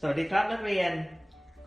สวัสดีครับนักเรียน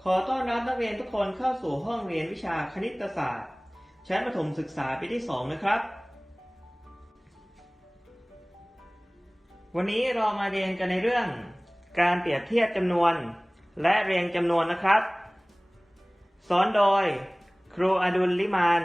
ขอต้อนรับนักเรียนทุกคนเข้าสู่ห้องเรียนวิชาคณิตศาสตร์ชั้นประถมศึกษาปีที่ 2 นะครับ วันนี้เรามาเรียนกันในเรื่อง การเปรียบเทียบจำนวน และเรียงจำนวนนะครับ สอนโดย ครูอดุลลิมาน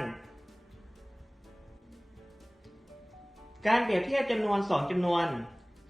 การเปรียบเทียบจำนวน 2จำนวน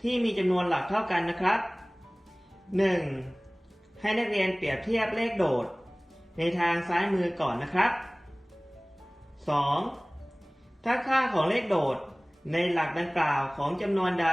ที่มีจำนวนหลักเท่ากันนะครับ 1. ให้นักเรียนเปรียบเทียบเลขโดด ในทางซ้ายมือก่อนนะครับ 2. ถ้าค่าของเลขโดดในหลักดังกล่าวของจำนวนใด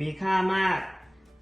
มีค่ามาก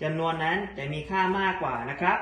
จำนวนนั้นจะมีค่ามากกว่านะครับ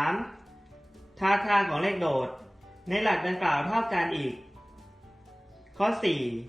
3. ถ้าค่าของเลขโดด ในหลักดังกล่าวเท่ากันอีก ข้อ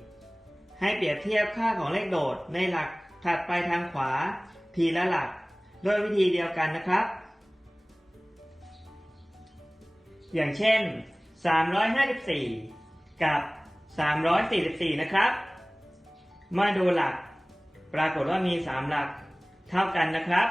4 ให้เปรียบเทียบค่าของเลขโดดในหลักถัดไปทางขวา ทีละหลัก ด้วยวิธีเดียวกันนะครับ อย่างเช่น 354 กับ 344 นะครับ มาดูหลัก ปรากฏว่ามี 3 หลักเท่ากันนะครับ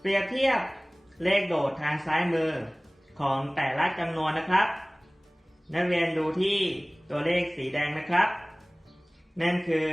เปรียบเทียบเลขโดดทางซ้ายมือของแต่ละจำนวนนะครับ นักเรียนดูที่ตัวเลขสีแดงนะครับ นั่นคือ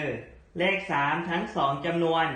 เลข 3 ทั้ง 2จำนวน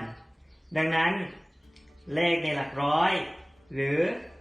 ดังนั้นเลขในหลักร้อย หรือ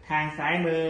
ทางซ้ายมือ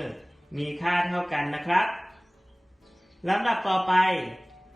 มีค่าเท่ากันนะครับลำดับต่อไป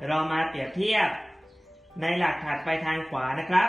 เรามาเปรียบเทียบ ในหลักถัดไปทางขวานะครับ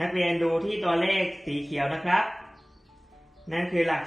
นักเรียนดูที่ตัวเลขสีเขียวนะครับ นั่นคือหลัก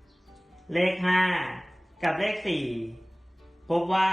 10 เลข 5 กับเลข 4 พบว่า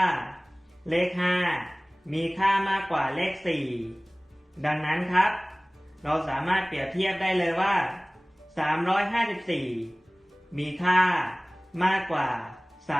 เลข 5 มีค่ามากกว่าเลข 4 ดังนั้นครับ เราสามารถเปรียบเทียบได้เลยว่า 354 มีค่ามากกว่า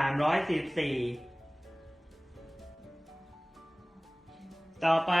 344 ต่อไป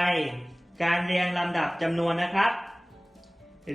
การเรียงลำดับจำนวนนะครับ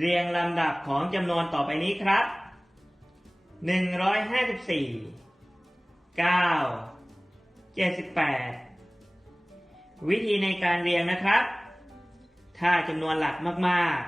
เรียงลำดับของจำนวนต่อไปนี้ครับ 154 9 78 วิธีในการเรียงนะครับ ถ้าจำนวนหลักมาก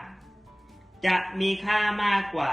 ๆ จะมีค่ามากกว่า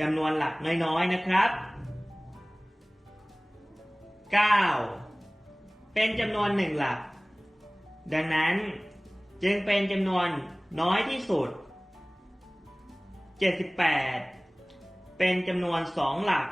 จำนวนหลักน้อยๆนะครับ 9 เป็นจำนวนหนึ่งหลัก ดังนั้นจึงเป็นจำนวนน้อยที่สุด 78 เป็นจำนวนสองหลัก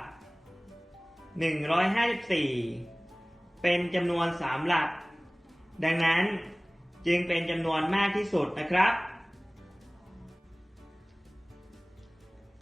154 เป็นจำนวนสามหลัก ดังนั้น จึงเป็นจำนวนมากที่สุดนะครับ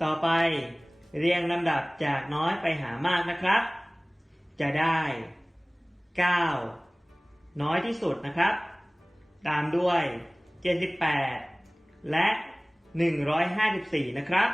ต่อไปเรียงลำดับจากน้อยไปหามากนะครับ จะได้ 9 น้อยที่สุดนะครับ ตามด้วย 78 และ 154 นะครับ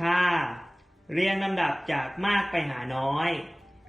ถ้าเรียงลำดับจากมากไปหาน้อย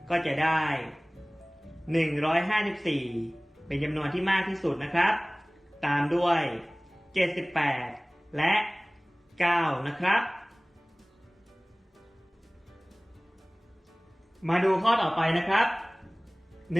ก็จะได้ 154 เป็นจำนวนที่มากที่สุดนะครับ ตามด้วย 78 และ 9 นะครับ มาดูข้อต่อไปนะครับ 102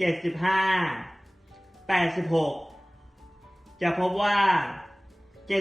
75 86 จะพบว่า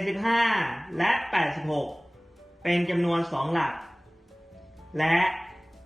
75 และ 86 เป็นจำนวน 2 หลัก และ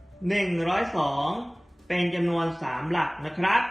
102 เป็นจำนวน 3 หลักนะครับ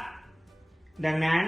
ดังนั้น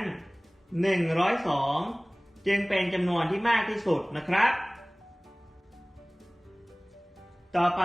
102 จึงเป็นจำนวนที่มากที่สุดนะครับ ต่อไป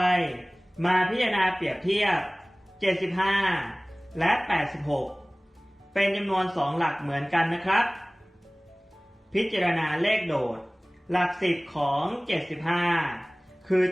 มาพิจารณาเปรียบเทียบ 75 และ 86 เป็นจำนวน 2 หลักเหมือนกันนะครับ พิจารณาเลขโดด หลัก 10 ของ 75 คือ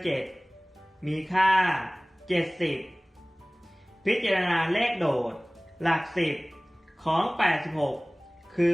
7 มีค่า 70 พิจารณาเลขโดด หลัก10ของ 86 คือ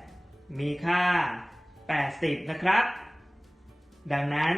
8 มีค่า 80 นะครับ ดังนั้น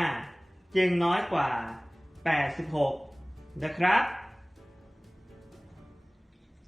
75 จึงน้อยกว่า 86 นะครับ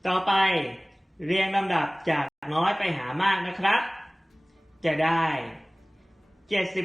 ต่อไปเรียงลำดับจากน้อยไปหามากนะครับ จะได้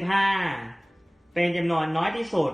75 เป็นจำนวนน้อยที่สุด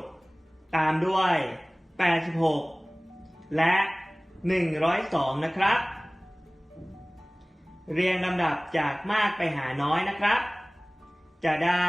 ตามด้วย 86 และ 102 นะครับ เรียงลำดับจากมากไปหาน้อยนะครับ จะได้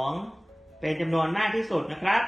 102 เป็นจำนวนมากที่สุดนะครับ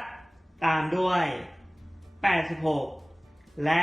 ตามด้วย 86 และ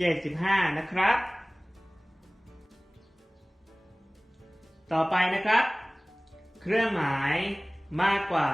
75 นะครับ ต่อไปนะครับ เครื่องหมายมากกว่า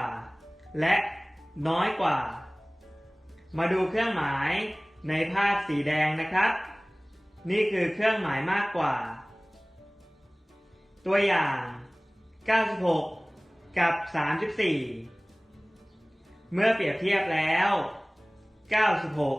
และน้อยกว่า มาดูเครื่องหมายในภาพสีแดงนะครับ นี่คือเครื่องหมายมากกว่า ตัวอย่าง 96 กับ 34 เมื่อเปรียบเทียบแล้ว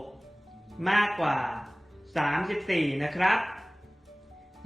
96 มากกว่า 34 นะครับ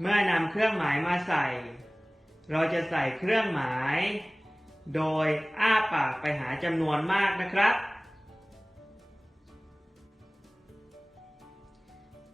เมื่อนำเครื่องหมายมาใส่ เราจะใส่เครื่องหมาย โดยอ้าปากไปหาจำนวนมากนะครับ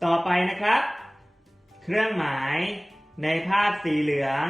ต่อไปนะครับ เครื่องหมายในภาพสีเหลือง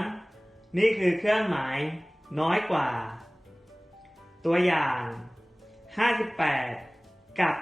นี่คือเครื่องหมายน้อยกว่า ตัวอย่าง 58 กับ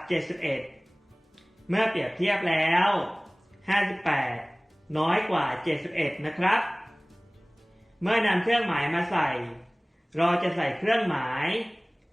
71 เมื่อเปรียบเทียบแล้ว 58 น้อยกว่า 71 นะครับ เมื่อนำเครื่องหมายมาใส่ เราจะใส่เครื่องหมาย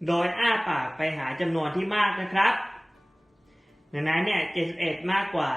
โดยอ้าปากไปหาจำนวนที่มากนะครับ ดังนั้นเนี่ย 71 มากกว่า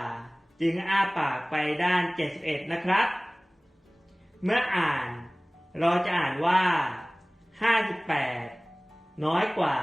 จึงอ้าปากไปด้าน 71 นะครับ เมื่ออ่าน เราจะอ่านว่า 58 น้อยกว่า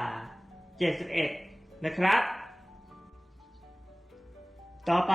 71 นะครับ ต่อไป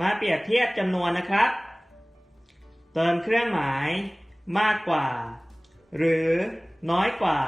มาเปรียบเทียบจำนวนนะครับ เติมเครื่องหมายมากกว่า หรือน้อยกว่า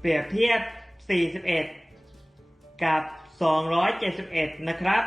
เปรียบเทียบ 41 กับ 271 นะครับ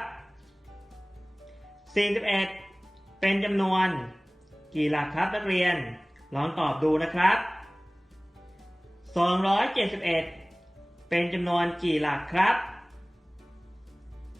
41 เป็นจำนวนกี่หลักครับนักเรียน ลองตอบดูนะครับ 271 เป็นจำนวนกี่หลักครับ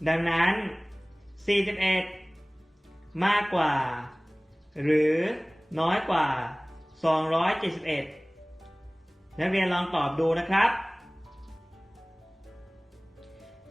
ดังนั้น 41 มากกว่า หรือน้อยกว่า 271 นักเรียนลองตอบดูนะครับ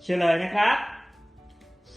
เฉลยนะครับ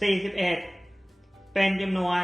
41 เป็นจำนวน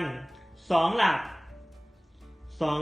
2 หลัก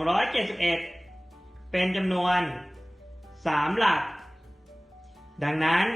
271 เป็นจำนวน 3 หลัก ดังนั้น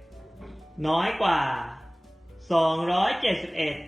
41 น้อยกว่า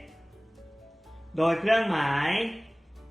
271 โดยเครื่องหมาย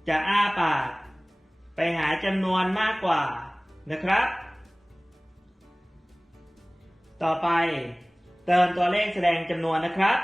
จะอ้าปาก ไปหาจำนวนมากกว่านะครับ ต่อไปเติมตัวเลขแสดงจำนวนนะครับ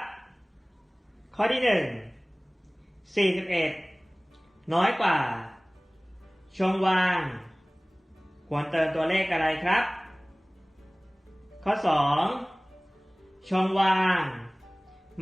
ข้อที่ 1 41 น้อยกว่า ช่องว่าง ควรเติมตัวเลขอะไรครับ ข้อ 2 ช่องว่าง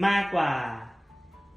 มากกว่า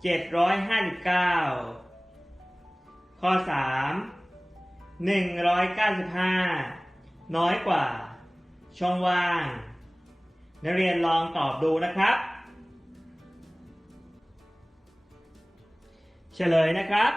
759 ข้อ 3 195 น้อยกว่า ช่องว่าง นักเรียนลองตอบดูนะครับ เฉลยนะครับ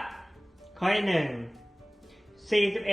ข้อที่หนึ่ง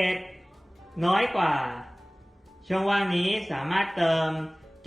41 น้อยกว่า ช่องว่างนี้สามารถเติม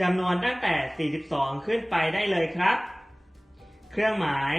จำนวนตั้งแต่ 42 ขึ้นไปได้เลยครับ เครื่องหมาย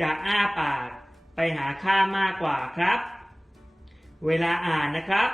จะอ้าปากไปหาค่ามากกว่าครับ เวลาอ่านนะครับ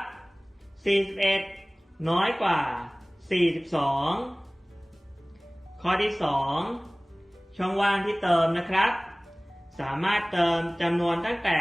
41 น้อยกว่า 42 ข้อที่ 2 ช่องว่างที่เติมนะครับ สามารถเติมจำนวนตั้งแต่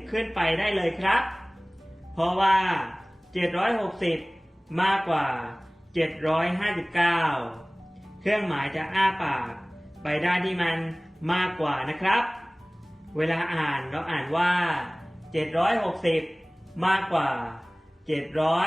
760 ขึ้นไปได้เลยครับ เพราะว่า 760 มากกว่า 759 เครื่องหมายจะอ้าปากไปได้ที่มันมากกว่านะครับ เวลาอ่านเราอ่านว่า 760 มากกว่า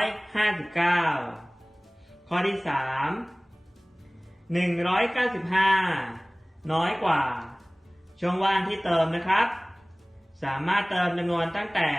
759 ข้อที่ 3 195 น้อยกว่า ช่องว่างที่เติมนะครับ สามารถเติมจำนวนตั้งแต่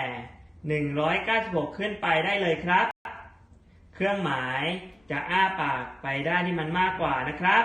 196 ขึ้นไปได้เลยครับ เครื่องหมายจะอ้าปากไปด้านที่มันมากกว่านะครับ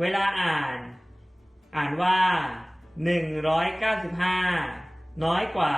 เวลาอ่าน อ่านว่า 195 น้อยกว่า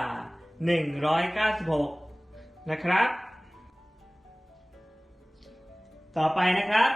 196 นะครับ ต่อไปนะครับ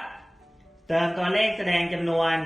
เติมตัวเลขแสดงจำนวน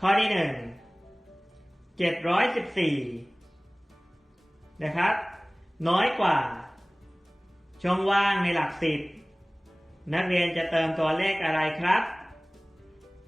ข้อที่714นะครับ น้อยกว่า ช่องว่างในหลักสิบนักเรียนจะเติมตัวเลขอะไรครับ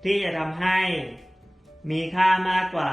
ที่จะทำให้มีค่ามากกว่า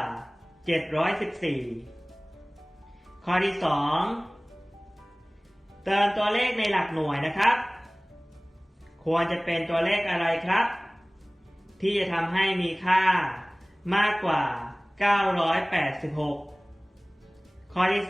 714 ข้อที่ 2 เติมตัวเลขในหลักหน่วยนะครับ ควรจะเป็นตัวเลขอะไรครับ ที่จะทำให้มีค่ามากกว่า 986 ข้อที่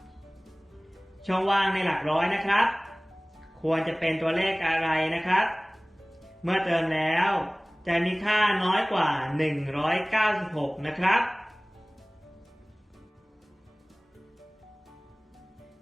3 ช่องว่างในหลักร้อยนะครับ ควรจะเป็นตัวเลขอะไรนะครับ เมื่อเติมแล้วจะมีค่าน้อยกว่า 196 นะครับ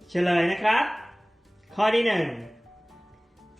เฉลยนะครับ ข้อที่ 1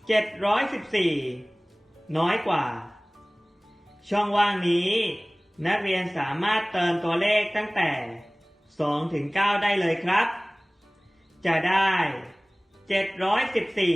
714 น้อยกว่า ช่องว่างนี้ นักเรียนสามารถเติมตัวเลขตั้งแต่ 2 ถึง 9 ได้เลยครับ จะได้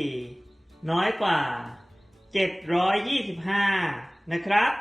714 น้อยกว่า 725 นะครับ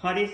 ข้อที่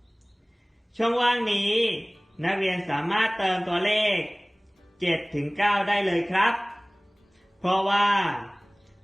2 ช่องว่างนี้ นักเรียนสามารถเติมตัวเลข 7 ถึง 9 ได้เลยครับ เพราะว่า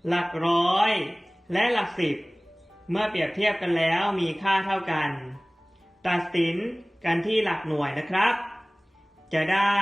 หลักร้อยและหลักสิบ เมื่อเปรียบเทียบกันแล้วมีค่าเท่ากัน ตัดสินกันที่หลักหน่วยนะครับ จะได้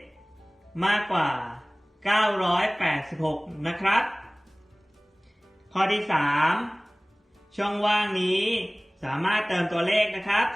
987 มากกว่า 986 นะครับ ข้อที่ 3 ช่องว่างนี้สามารถเติมตัวเลขนะครับ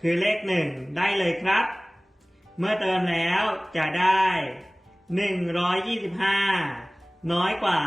คือเลข 1 ได้เลยครับ เมื่อเติมแล้วจะได้ 125 น้อยกว่า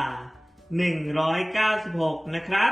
196 นะครับ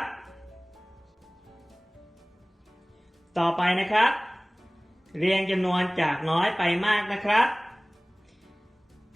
ต่อไปนะครับ เรียงจำนวนจากน้อยไปมากนะครับ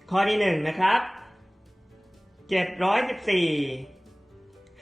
ข้อที่ 1 นะครับ 714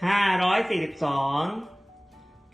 542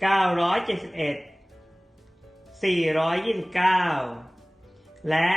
971 429 และ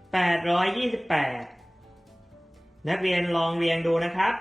828 นักเรียนลองเรียงดูนะครับ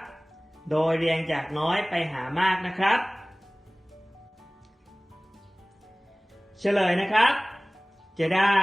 โดยเรียงจากน้อยไปหามากนะครับ เฉลยนะครับ จะได้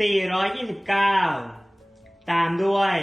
429 ตามด้วย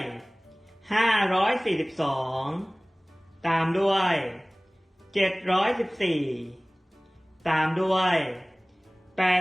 542 ตามด้วย 714 ตามด้วย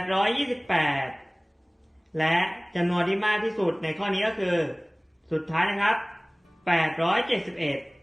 828 และจำนวนที่มากที่สุดในข้อนี้ก็คือ สุดท้ายนะครับ 871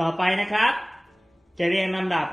ต่อไปนะครับ จะเรียงลำดับ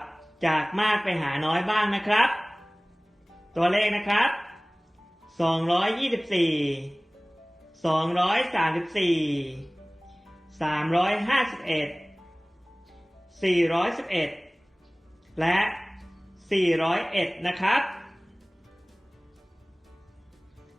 จากมากไปหาน้อยบ้างนะครับ ตัวเลขนะครับ 224 234 351 411 และ 401 นะครับ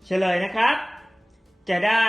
เฉลยนะครับ จะได้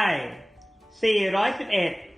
411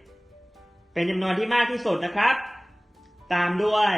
เป็นจำนวนที่มากที่สุดนะครับ ตามด้วย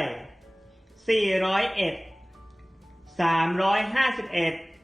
401 351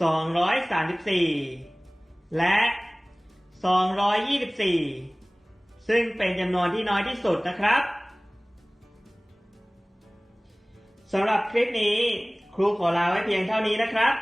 234 และ 224 ซึ่งเป็นจำนวนที่น้อยที่สุดนะครับสำหรับคลิปนี้ครูขอลาไว้เพียงเท่านี้นะครับ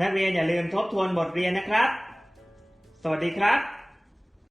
นักเรียนอย่าลืมทบทวนบทเรียนนะครับ สวัสดีครับ